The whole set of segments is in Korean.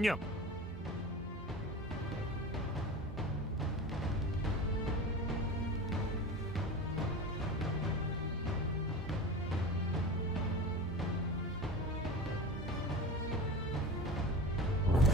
점령.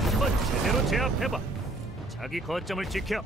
한번 제대로 제압해봐. 자기 거점을 지켜.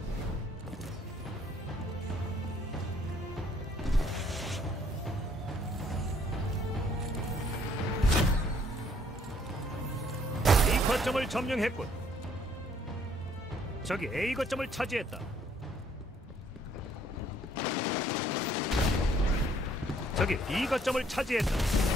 거점을 점령했군. 저기 A 거점을 차지했다. 저기 B 거점을 차지했다.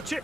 두명 처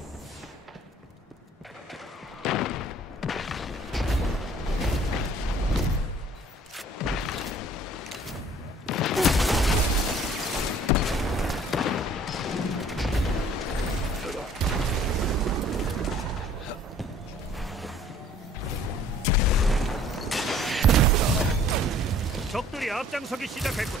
적들이 앞장서기 시작했군.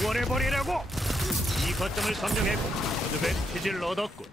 구원해버리라고! 이 거점을 점령했고 어드밴티지를 얻었군.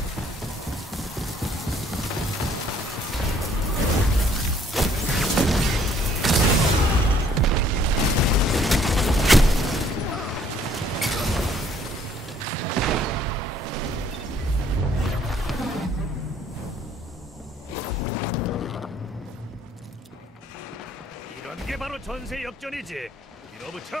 전세 역전이지. 밀어붙여.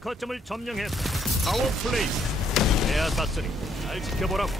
거점을 점령했다. 파워 플레이. 에아 사스니 잘 지켜보라고.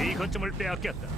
A 거점을 빼앗겼다.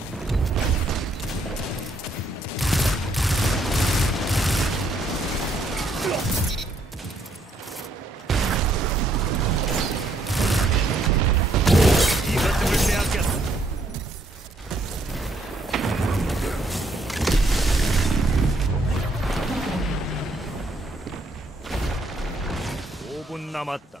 5분 남았다.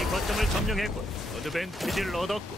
이 거점을 점령했고 어드밴티지를 얻었고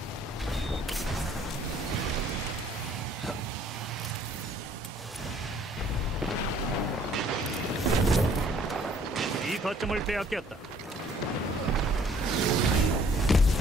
이 거점을 빼앗겼다.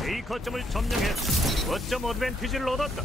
A 거점을 점령했다. 거점 어드밴티지를 얻었다.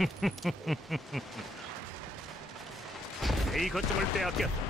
A 거점을 빼앗겼다.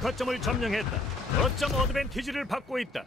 거점을 점령했다. 거점 어드밴티지를 받고 있다.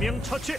명 처치.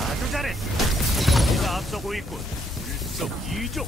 아주 잘했어. 내가 앞서고 있군. 일석이조.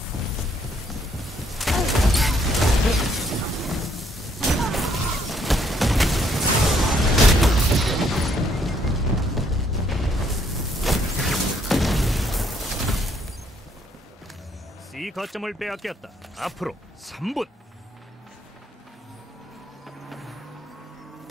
C 거점을 빼앗겼다. 앞으로 3분.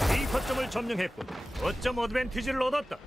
A 거점을 점령했군. 거점 어드밴티지를 얻었다.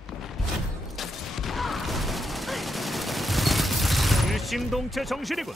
일심동체 정신이군.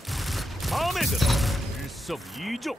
마음에 들어. 일석이조.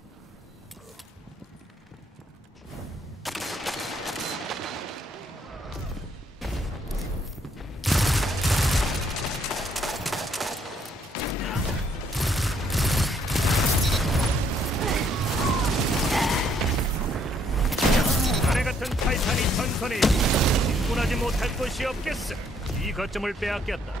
같은 타이탄이 전선에 진군하지 못할 곳이 없겠어. 이 거점을 빼앗겼다.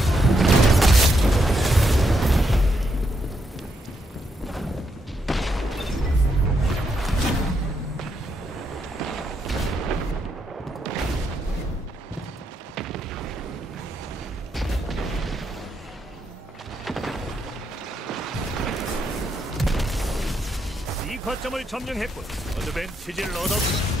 거점을 점령했군. 어드밴티지를 얻었군.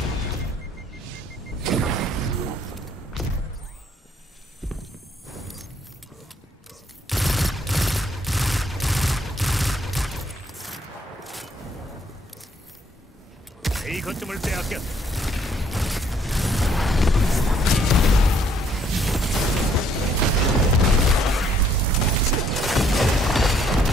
A 거점을 빼앗겼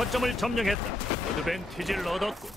거점을 점령했다. 어드밴티지를 얻었고.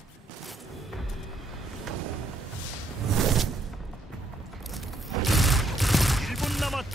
일분 남았다.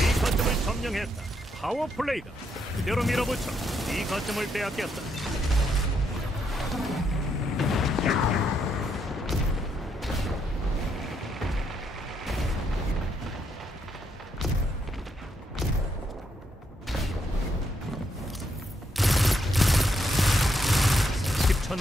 이 거점을 점령했다. 파워 플레이다. 그대로 밀어붙여. 이 거점을 빼앗겼다.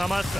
남았다.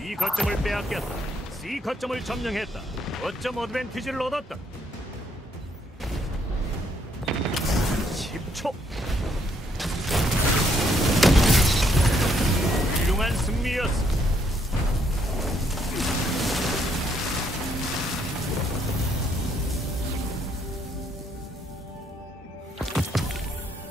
이 거점을 빼앗겼다. C 거점을 점령했다. 거점 어드밴티지를 얻었다.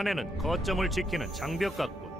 자네는 거점을 지키는 장벽 같군.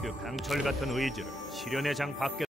그 강철 같은 의지를 실현의 장 밖에